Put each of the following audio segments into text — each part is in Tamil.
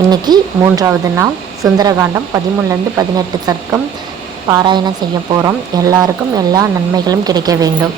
இன்னைக்கு மூன்றாவது நாள் சுந்தரகாண்டம் பதிமூணுலேருந்து பதினெட்டு சர்க்கம் பாராயணம் செய்ய போகிறோம் எல்லாருக்கும் எல்லா நன்மைகளும் கிடைக்க வேண்டும்.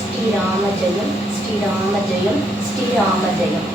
ஸ்ரீராம ஜெயம் ஸ்ரீராம ஜெயம் ஸ்ரீராம ஜெயம்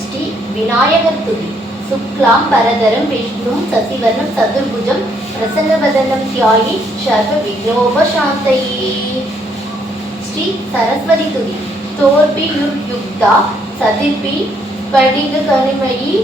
ஸ்ரீ விநாயகர் துதி. சுக்லாம் பரதரம் விஷ்ணு சசிவர்ணம் சதுர்புஜம் பிரசன்னவதனம் தியாயி சர்வ விக்னோபசாந்தயே ஸ்ரீ சரஸ்வதி துதி. தோர்பி யுக்தா சதிர்பி படிக கனிமயி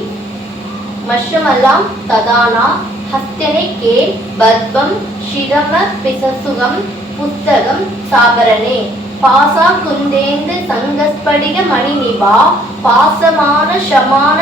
மஷ்ரமல்லாம் ததானா ஹஸ்தனை கே பத்மம் ஷிரம பிசசுகம் புத்தகம் சாபரணே. பாசா குந்தேந்து சங்கஸ்படிக மணிநிபா பாசமான ஷமான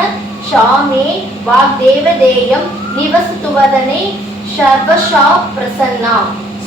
ஷாமே வாக்தேவதேயம் நிவசுத்துவதனே ஷர்வஷா பிரசன்னா.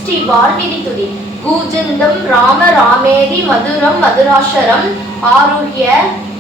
ஸ்ரீ வால்மீகி துதி. கூஜந்தம் ராம ராமேதி மதுரம் மதுராஷரம் ஆருஹ்ய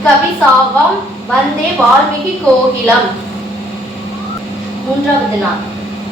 கவிசாவம் வந்தே வால்மீகி கோகிலம். மூன்றாவது நாள்.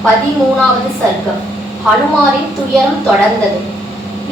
பதிமூணாவது சர்க்கம். ஹனுமாரின் துயரம் தொடர்ந்தது.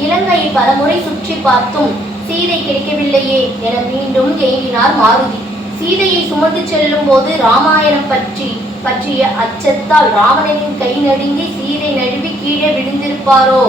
இலங்கையை பலமுறை சுற்றி பார்த்தும் சீதை கிடைக்கவில்லையே என மீண்டும் ஏங்கினார் மாருதி. சீதையை சுமந்து செல்லும் போது ராமாயணம் பற்றி பற்றிய அச்சத்தால் ராவணனின் கை நடுங்கி சீதை நழுவி கீழே விழுந்திருப்பாரோ?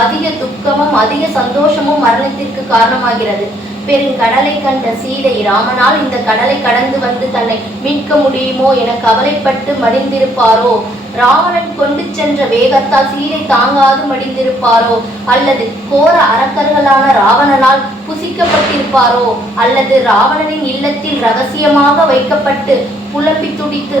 அதிக துக்கமும் அதிக சந்தோஷமும் மரணத்திற்கு காரணமாகிறது. பெருங்கடலை கண்ட சீதை ராமனால் இந்த கடலை கடந்து வந்து தன்னை மீட்க முடியுமோ என கவலைப்பட்டு மடிந்திருப்பாரோ? ராவணன் கொண்டு சென்ற வேகத்தால் சீதை தாங்காது மடிந்திருப்பாரோ? அல்லது கோர அரக்கர்களான ராவணனால் புசிக்கப்பட்டிருப்பாரோ? அல்லது ராவணனின் இல்லத்தில் ரகசியமாக வைக்கப்பட்டு புலம்பி துடித்து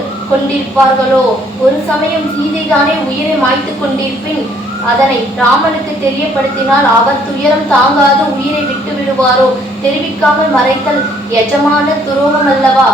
கொண்டிருப்பார்களோ? ஒரு சமயம் சீதைதானே உயிரை மாய்த்து கொண்டிருப்பின் அதனை ராமனுக்கு தெரியப்படுத்தினால் அவர் துயரம் தாங்காது உயிரை விட்டு விடுவாரோ? தெரிவிக்காமல் மறைத்தல் எஜமான துரோகம் அல்லவா?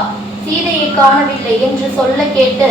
சீதையை காணவில்லை என்று சொல்ல கேட்டு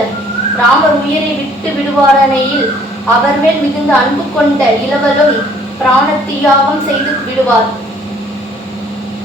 ராமர் உயிரை விட்டு விடுவாரனையில் அவர் மேல் மிகுந்த அன்பு கொண்ட இளவலும் பிராணத்தியாகம் செய்து விடுவார்.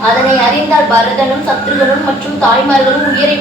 அதனை அறிந்தால் பரதனும் சத்ருகனும் மற்றும் தாய்மார்களும் உயிரை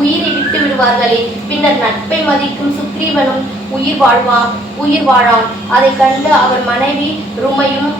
உயிரை விட்டு விடுவார்களே. பின்னர் நட்பை மதிக்கும் சுக்ரீவனும் உயிர் வாழ்வா உயிர் வாழான். அதை கண்டு அவர் மனைவி ருமையும்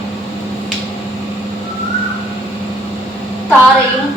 தாரையும்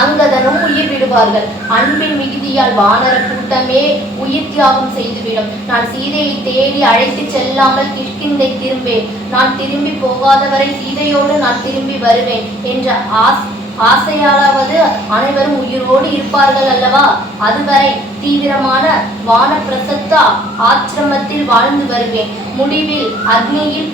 அங்கதனும் உயிர் விடுவார்கள். அன்பின் மிகுதியால் வானர கூட்டமே உயிர் தியாகம் செய்துவிடும். நான் சீதையை தேடி அழைத்து செல்லாமல் கிஷ்கிந்தை திரும்பேன் நான் திரும்பி போகாதவரை சீதையோடு நான் திரும்பி வருவேன் என்ற ஆஸ் ஆசையாலாவது அனைவரும் உயிரோடு இருப்பார்கள் அல்லவா? அதுவரை தீவிரமான வானப்பிரசத்தா ஆச்சிரமத்தில் வாழ்ந்து வருவேன். முடிவில் அக்னியில்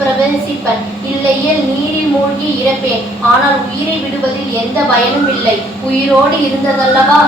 பிரவேசிப்பேன். இல்லையே நீரில் மூழ்கி இறப்பேன். ஆனால் உயிரை விடுவதில் எந்த பயனும் இல்லை. உயிரோடு இருந்ததல்லவா?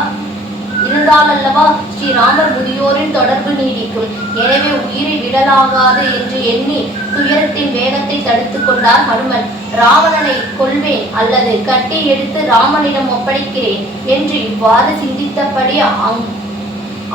இருந்தாலல்லவா? ஸ்ரீராமர் முதியோரின் தொடர்பு நீடிக்கும். எனவே உயிரை விடலாகாது என்று எண்ணி துயரத்தின் வேகத்தை தடுத்துக் கொண்டார் ஹனுமன் ராவணனை கொள்வேன் அல்லது கட்டி எடுத்து ராமனிடம் ஒப்படைக்கிறேன் என்று இவ்வாறு சிந்தித்தபடி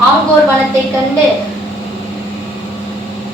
ஆங்கோர் வனத்தை கண்டு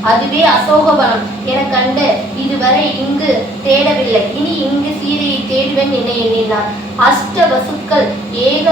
அதுவே அசோகவனம் என கண்டு இதுவரை இங்கு தேடவில்லை. இனி இங்கு சீதையை தேடுவேன் என எண்ணினார். அஷ்ட வசுக்கள் ஏக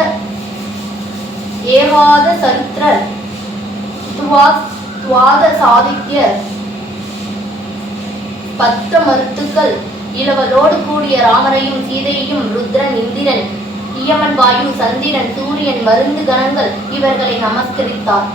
ஏவாத சரித்திரர் துவாஸ் துவாத சாதித்ய பத்த மருத்துக்கள். இளவலோடு கூடிய ராமரையும் சீதையையும் ருத்ரன் இந்திரன் இயமன் வாயு சந்திரன் சூரியன் மருந்து கணங்கள் இவர்களை நமஸ்கரித்தார்.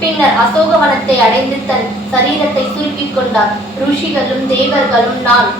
பின்னர் அசோகவனத்தை அடைந்து தன் சரீரத்தை சுருக்கிக் கொண்டார். ருஷிகளும் தேவர்களும் நான்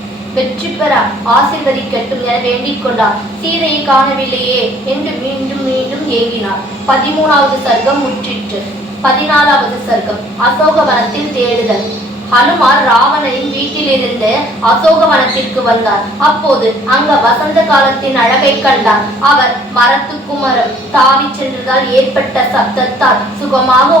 வெற்றி பெற ஆசீர்வதிக்கட்டும் என வேண்டிக் கொண்டார். சீதையை காணவில்லையே என்று மீண்டும் மீண்டும் ஏங்கினார் பதிமூணாவது சர்க்கம் முற்றிற்று. பதினாலாவது சர்க்கம் அசோகவனத்தில் தேடுதல். ஹனுமார் ராவணனின் வீட்டிலிருந்து அசோகவனத்திற்கு வந்தார். அப்போது அங்க வசந்த காலத்தின் அழகை கண்டார். அவர் மரத்துக்கு மரம் தாவி சென்றதால் ஏற்பட்ட சப்தத்தால் சுகமாக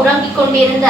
உறங்கிக் கொண்டிருந்த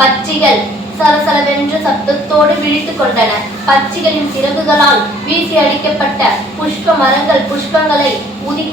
பச்சிகள் சலசலவென்று சப்தத்தோடு விழித்துக் கொண்டன. பச்சிகளின் சிறகுகளால் வீசி அடிக்கப்பட்ட புஷ்ப மரங்கள் புஷ்பங்களை உதி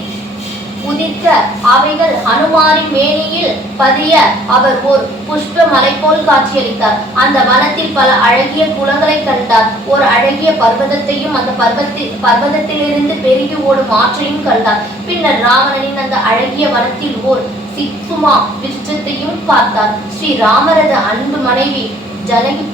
உதிர்க்க அவைகள் அனுமாரின் மேனியில் பதிய அவர் ஒரு புஷ்ப மலை போல் காட்சியளித்தார். அந்த வனத்தில் பல அழகிய குளங்களை கண்டார். ஒரு அழகிய பர்வதத்தையும் அந்த பர்வத்தில் பர்வதத்திலிருந்து பெருகி ஓடும் ஆற்றையும் கண்டார். பின்னர் ராவணனின் அந்த அழகிய வனத்தில் ஓர் சிக்சுமா விருட்சத்தையும் பார்த்தார். ஸ்ரீ ராமரது அன்பு மனைவி ஜனகி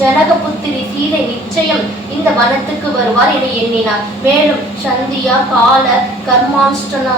ஜனகபுத்திரி சீதை நிச்சயம் இந்த வனத்துக்கு வருவார் என எண்ணினார். மேலும் சந்தியா கால கர்மானுஷ்டன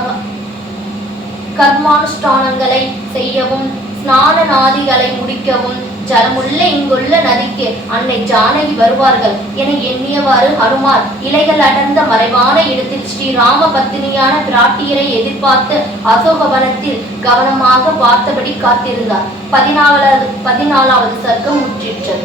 கர்மானுஷ்டானங்களை செய்யவும் ஸ்நான நாதிகளை முடிக்கவும் ஜலமுள்ள இங்குள்ள நதிக்கு அன்னை ஜானகி வருவார்கள் என எண்ணியவாறு ஹனுமார் இலைகள் அடர்ந்த மறைவான இடத்தில் ஸ்ரீராம பத்தினியான பிராட்டியரை எதிர்பார்த்து அசோகவனத்தில் கவனமாக பார்த்தபடி காத்திருந்தார். பதினாலாவது பதினாலாவது சர்க்கம் முற்றிற்று.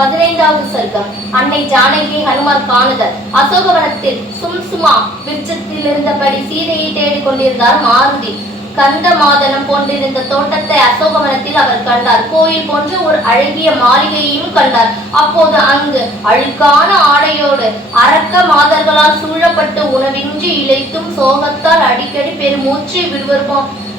பதினைந்தாவது சர்க்கம். அன்னை ஜானகி ஹனுமார் காணுதல். அசோகவனத்தில் சும்சுமா விருட்சத்தில் இருந்தபடி சீதையை தேடிக் கொண்டிருந்தார் மாருதி. கந்த மாதனம் போன்றிருந்த தோட்டத்தை அசோகவனத்தில் அவர் கண்டார். கோயில் போன்ற ஒரு அழகிய மாளிகையையும் கண்டார். அப்போது அங்கு அழுக்கான ஆடையோடு அரக்க மாதர்களால் சூழப்பட்டு உணவின்றி இழைத்தும் சோகத்தால் அடிக்கடி பெருமூச்சு விடுவரும்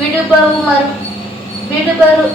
விடுபவரும் விடுபரு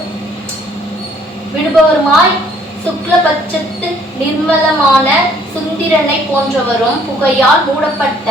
விடுபவருமாய் சுக்லபட்சத்து நிர்மலமான சுந்திரனை போன்றவரும் புகையால் மூடப்பட்ட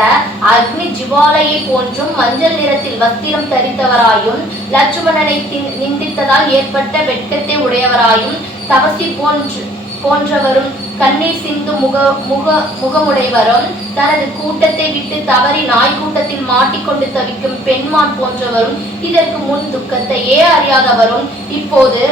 அக்னி ஜிவாலையை போன்றும் மஞ்சள் நிறத்தில் வஸ்திரம் தரித்தவராயும் லட்சுமணனை தி- நிந்தித்ததால் ஏற்பட்ட வெட்கத்தை உடையவராயும் தபசி போன்று போன்றவரும் கண்ணீர் சிந்து முக முக முகமுடையவரும் தனது கூட்டத்தை விட்டு தவறி நாய் கூட்டத்தில் மாட்டிக்கொண்டு தவிக்கும் பெண்மான் போன்றவரும் இதற்கு முன் துக்கத்தையே அறியாதவரும் இப்போது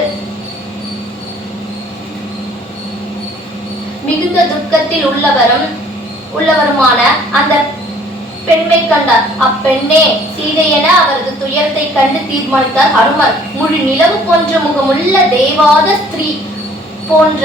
மிகுந்த துக்கத்தில் உள்ளவரும் உள்ளவருமான அந்த பெண்மை கண்டார் அப்பெண்ணே சீதை என அவரது துயரத்தை கண்டு தீர்மானித்தார் ஹனுமர் முழு நிலவு போன்ற முகமுள்ள தேவாத ஸ்திரீ போன்ற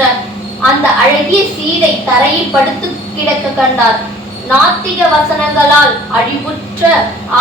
அந்த அழகிய சீதை தரையில் படுத்து கிடக்க கண்டார். நாத்திக வசனங்களால் அழிவுற்ற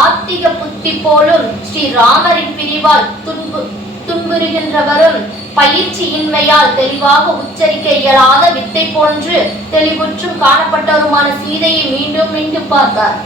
ஆத்திக புத்தி போலும் ஸ்ரீ ராமரின் பிரிவால் துன்பு துன்புறுகின்றவரும் பயிற்சியின்மையால் தெளிவாக உச்சரிக்க இயலாத வித்தை போன்று தெளிவுற்றும் காணப்பட்டவருமான சீதையை மீண்டும் மீண்டும் பார்த்தார்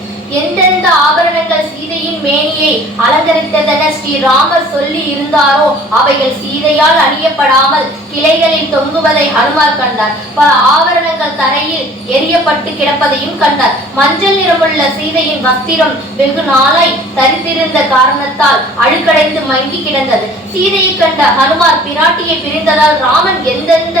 எந்தெந்த ஆபரணங்கள் சீதையின் மேனியை அலங்கரித்ததென ஸ்ரீராமர் சொல்லி இருந்தாரோ அவைகள் சீதையால் அணியப்படாமல் கிளைகளில் தொங்குவதை ஹனுமார் கண்டார். பல ஆபரணங்கள் தரையில் எரியப்பட்டு கிடப்பதையும் கண்டார். மஞ்சள் நிறமுள்ள சீதையின் வஸ்திரம் வெகு நாளாய் தரித்திருந்த காரணத்தால் அழுக்கடைந்து மங்கி கிடந்தது. சீதையை கண்ட ஹனுமார் பிராட்டியை பிரிந்ததால் ராமன் எந்தெந்த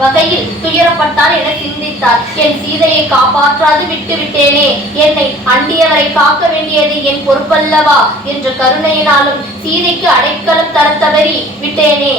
வகையில் துயரப்பட்டார் என சிந்தித்தார். என் சீதையை காப்பாற்றாது விட்டு விட்டேனே என்னை அண்டியவரை காக்க வேண்டியது என் பொறுப்பல்லவா? என்ற கருணையினாலும் சீதைக்கு அடைக்கலம் தர தவறி விட்டேனே.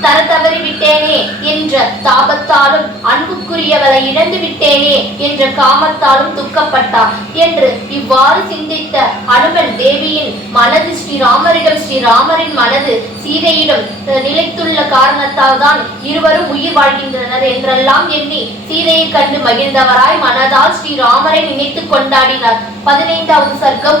தர தவறி விட்டேனே என்ற தாபத்தாலும் அன்புக்குரியவளை இழந்து விட்டேனே என்ற காமத்தாலும் துக்கப்பட்டார் என்று இவ்வாறு சிந்தித்த அனுமன் தேவியின் மனது ஸ்ரீராமரிடம் ஸ்ரீராமரின் மனது சீதையிடம் நிலைத்துள்ள காரணத்தால் தான் இருவரும் உயிர் வாழ்கின்றனர் என்றெல்லாம் எண்ணி சீதையை கண்டு மகிழ்ந்தவராய் மனதால் ஸ்ரீராமரை நினைத்து கொண்டாடினார். பதினைந்தாவது சர்க்கம்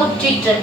முற்றிற்று.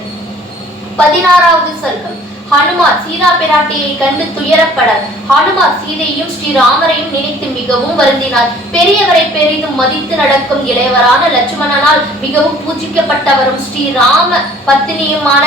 பதினாறாவது சர்க்கம். ஹனுமார் சீதா பிராட்டியை கண்டு துயரப்பட ஹனுமார் சீதையும் ஸ்ரீராமரையும் நினைத்து மிகவும் வருந்தினார் பெரியவரை பெரிதும் மதித்து நடக்கும் இளையவரான லட்சுமணனால் மிகவும் பூஜிக்கப்பட்டவரும் ஸ்ரீராம பத்தினியுமான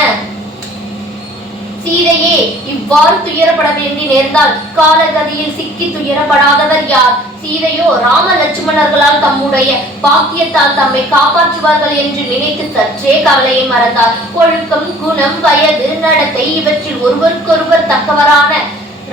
சீதையே இவ்வாறு துயரப்பட வேண்டி நேர்ந்தால் காலகதியில் சிக்கி துயரப்படாதவர் யார்? சீதையோ ராம லட்சுமணர்களால் தம்முடைய பாக்கியத்தால் தம்மை காப்பாற்றுவார்கள் என்று நினைத்து சற்றே கவலையை மறந்தார். ஒழுக்கம் குணம் வயது நடத்தை இவற்றில் ஒருவருக்கொருவர் தக்கவரான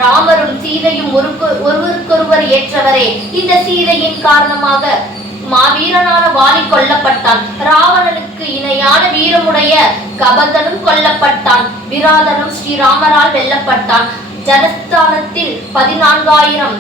ராமரும் சீதையும் ஒருவருக்கொருவர் ஏற்றவரே. இந்த சீதையின் காரணமாக மாவீரனான வாலி கொல்லப்பட்டான். ராவணன் ராவணனுக்கு இணையான வீரமுடைய கபதனும் கொல்லப்பட்டான். விராதனும் ஸ்ரீராமரால் வெல்லப்பட்டான். ஜனஸ்தானத்தில் பதினான்காயிரம்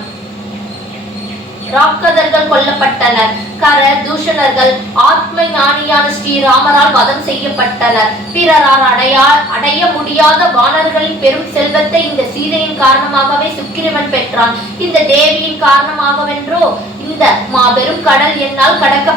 ராக்கதர்கள் கொல்லப்பட்டனர். கர தூஷணர்கள் ஆத்ம ஞானியான ஸ்ரீராமரால் வதம் செய்யப்பட்டனர். பிறரால் அடையா அடைய முடியாத வானர்களின் பெரும் செல்வத்தை இந்த சீதையின் காரணமாகவே சுக்கிரவன் பெற்றான். இந்த தேவியின் காரணமாகவென்றோ இந்த மாபெரும் கடல் என்னால் கடக்க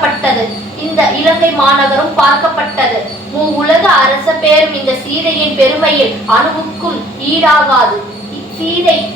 இலங்கை மாநகரம் பார்க்கப்பட்டது. மூ. உலக அரச பேரும் இந்த சீதையின் பெருமையில் அணுவுக்கும் ஈடாகாது. சீதை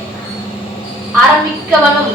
ஆரம்பிக்கவனும்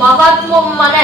மகாத்மன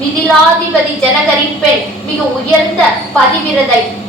மிதிலாதிபதி ஜனகரின் பெண் மிக உயர்ந்த பதிவிரதை.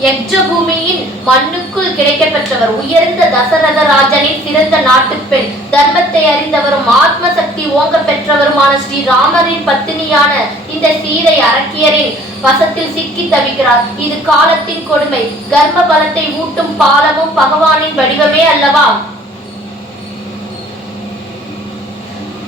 யக்ஜ பூமியின் மண்ணுக்குள் கிடைக்கப்பெற்றவர் உயர்ந்த தசரதராஜனின் சிறந்த நாட்டுப் பெண் தர்மத்தை அறிந்தவரும் ஆத்ம சக்தி ஓங்க பெற்றவருமான ஸ்ரீ ராமரின் பத்தினியான இந்த சீதை அரக்கியரின் வசத்தில் சிக்கி தவிக்கிறார். இது காலத்தின் கொடுமை. கர்ப்ப பலத்தை ஊட்டும் பாலமும் பகவானின் வடிவமே அல்லவா?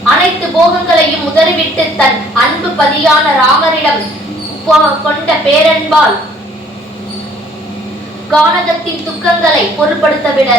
அனைத்து போகங்களையும் உதறிவிட்டு தன் அன்பு பதியான ராமரிடம் கொண்ட பேரன்பால் கானகத்தின் துக்கங்களை பொருட்படுத்தவிட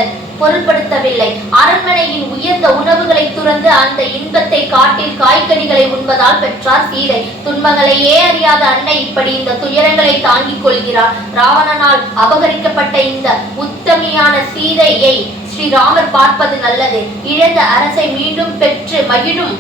பொருட்படுத்தவில்லை. அரண்மனையின் உயர்ந்த உணவுகளை துறந்து அந்த இன்பத்தை காட்டில் காய்கனிகளை உண்பதால் பெற்றார் சீதை. துன்பங்களையே அறியாத அன்னை இப்படி இந்த துயரங்களை தாங்கிக் கொள்கிறார். ராவணனால் அபகரிக்கப்பட்ட இந்த உத்தமியான சீதையை ஸ்ரீராமர் பார்ப்பது நல்லது. இழந்த அரசை மீண்டும் பெற்று மகிழும்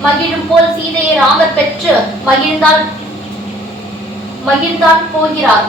மகிழும் போல் சீதையை ராமர் பெற்று மகிழ்ந்தால் மகிழ்ந்தான் போகிறார்.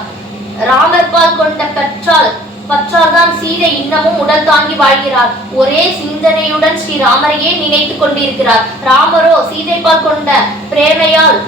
ராமர் பால் கொண்ட கற்றால் பற்றால்தான் சீதை இன்னமும் உடல் தாங்கி வாழ்கிறார். ஒரே சிந்தனையுடன் ஸ்ரீ ராமரையே நினைத்துக் கொண்டிருக்கிறார். ராமரோ சீதை பால் கொண்ட பிரேமையால்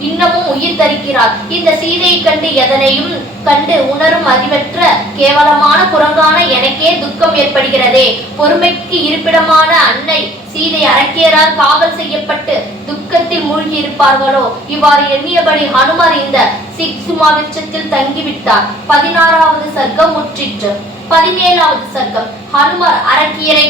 இன்னமும் உயிர் தரிக்கிறார். இந்த சீதையை கண்டு எதனையும் கண்டு உணரும் அறிவற்ற கேவலமான குரங்கான எனக்கே துக்கம் ஏற்படுகிறதே. பொறுமைக்கு இருப்பிடமான அன்னை சீதை அரக்கியரால் காவல் செய்யப்பட்டு துக்கத்தில் மூழ்கி இருப்பார்களோ இவ்வாறு எண்ணியபடி ஹனுமார் இந்த சிக்சுமா விருட்சத்தில் தங்கிவிட்டார். பதினாறாவது சர்க்கம் முற்றிற்று. பதினேழாவது சர்க்கம். ஹனுமார் அரக்கியரை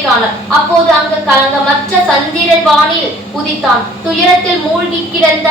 காணல். அப்போது அங்கு கலங்கமற்ற சந்திர பாணியில் உதித்தான். துயரத்தில் மூழ்கி கிடந்த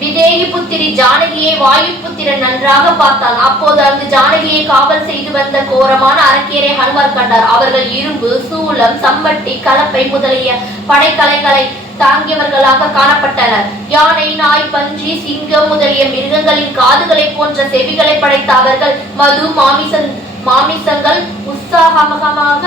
விதேகி புத்திரி ஜானகியை வாயு புத்திரன் நன்றாக பார்த்தான் அப்போது அங்கு ஜானகியை காவல் செய்து வந்த கோரமான அரக்கியரை ஹனுமார் கண்டார். அவர்கள் இரும்பு சூலம் சம்பட்டி கலப்பை முதலிய படைக்கலைகளை தாங்கியவர்களாக காணப்பட்டனர். யானை நாய் பன்றி சிங்கம் முதலிய மிருகங்களின் காதுகளை போன்ற செவிகளை படைத்த அவர்கள் மது மாமிசன் மாமிசங்கள் உற்சாகமாக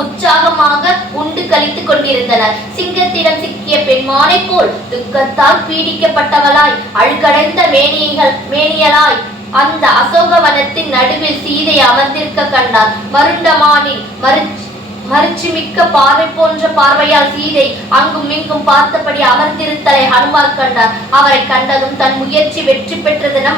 உற்சாகமாக உண்டு கழித்துக் கொண்டிருந்தனர். சிங்கத்திடம் சிக்கிய பெண்மானை போல் துக்கத்தால் பீடிக்கப்பட்டவளாய் அழுக்கடைந்த மேனியங்கள் மேனியலாய் அந்த அசோகவனத்தின் நடுவில் சீதை அமர்ந்திருக்க கண்டார் மருண்டமானின் மறுச் மறுச்சிமிக்க பார்வை போன்ற பார்வையால் சீதை அங்கும் இங்கும் பார்த்தபடி அமர்ந்திருத்தலை ஹனுமார் கண்டார். அவரை கண்டதும் தன் முயற்சி வெற்றி பெற்றதென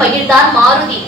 மகிழ்ந்தார் மாருதி.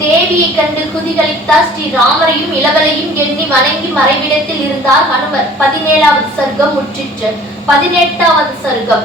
தேவியை கண்டு குதிகளித்தார் ஸ்ரீ ராமரையும் இளவலையும் எண்ணி வணங்கி மறைவிடத்தில் இருந்தார் ஹனுமர் பதினேழாவது சர்க்கம் முற்றிற்று. பதினெட்டாவது சர்க்கம்.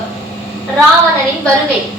ராவணனின் வருகை.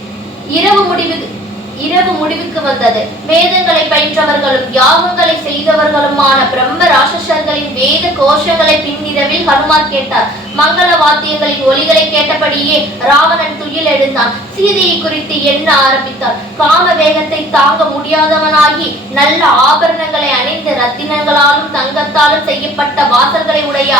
இரவு முடிவு இரவு முடிவுக்கு வந்தது. வேதங்களை பயின்றவர்களும் யாகங்களை செய்தவர்களுமான பிரம்ம ராட்சசர்களின் வேத கோஷங்களை பின்னிரவில் ஹனுமார் கேட்டார். மங்கள வாத்தியங்களின் ஒலிகளை கேட்டபடியே ராவணன் துயில் எழுந்தான். சீதையை குறித்து எண்ண ஆரம்பித்தார்? காம வேக தாங்க முடியாதவனாகி நல்ல ஆபரணங்களை அணிந்து ரத்தினங்களாலும் தங்கத்தாலும் செய்யப்பட்ட வாசல்களை உடைய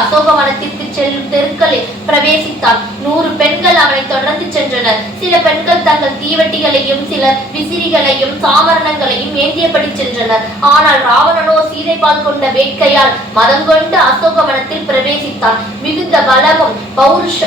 அசோகவனத்திற்கு செல்லும் தெருக்களில் பிரவேசித்தான். நூறு பெண்கள் அவனை தொடர்ந்து சென்றனர். சில பெண்கள் தங்கள் தீவட்டிகளையும் சில விசிறிகளையும் சாமரணங்களையும் ஏந்தியபடி சென்றனர். ஆனால் ராவணனோ சீதைபால் கொண்ட வேட்கையால் மதங்கொண்டு அசோகவனத்தில் பிரவேசித்தான். மிகுந்த பலமும் பௌருஷ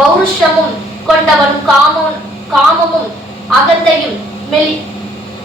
பௌருஷமும் கொண்டவனும் காமம் காமமும் அகந்தையும் மெலி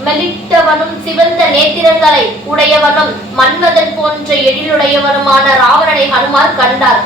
மெலிட்டவனும் சிவந்த நேத்திரங்களை உடையவனும் மன்மதன் போன்ற எழிலுடையவனுமான ராவணனை ஹனுமார் கண்டார்.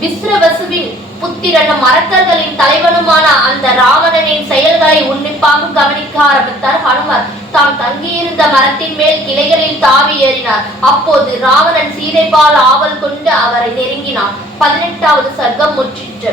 விஸ்ரவசுவின் புத்திரனும் அரக்கர்களின் தலைவனுமான அந்த ராவணனின் செயல்களை உன்னிப்பாக கவனிக்க ஆரம்பித்தார் ஹனுமார். தாம் தங்கியிருந்த மரத்தின் மேல் கிளைகளில் தாவி ஏறினார். அப்போது ராவணன் சீதைப்பால் ஆவல் கொண்டு அவரை நெருங்கினான். பதினெட்டாவது சர்க்கம் முற்றிற்று.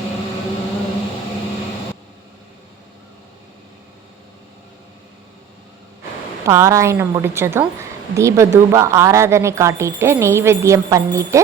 பாராயணம் முடித்ததும் தீப தூப ஆராதனை காட்டிட்டு நெய்வேத்தியம் பண்ணிட்டு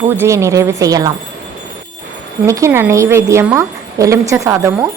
பூஜையை நிறைவு செய்யலாம். இன்றைக்கி நான் நெய்வேத்தியமாக எலுமிச்சை சாதமும்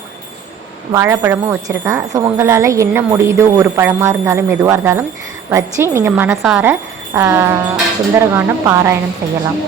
வாழைப்பழமும் வச்சுருக்கேன். ஸோ உங்களால் என்ன முடியுதோ ஒரு பழமாக இருந்தாலும் எதுவாக இருந்தாலும் வச்சு நீங்கள் மனசார சுந்தரகாண்டம் பாராயணம் செய்யலாம்.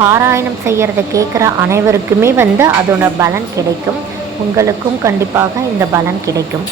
பாராயணம் செய்கிறத கேட்குற அனைவருக்குமே வந்து அதோட பலன் கிடைக்கும். உங்களுக்கும் கண்டிப்பாக இந்த பலன் கிடைக்கும்.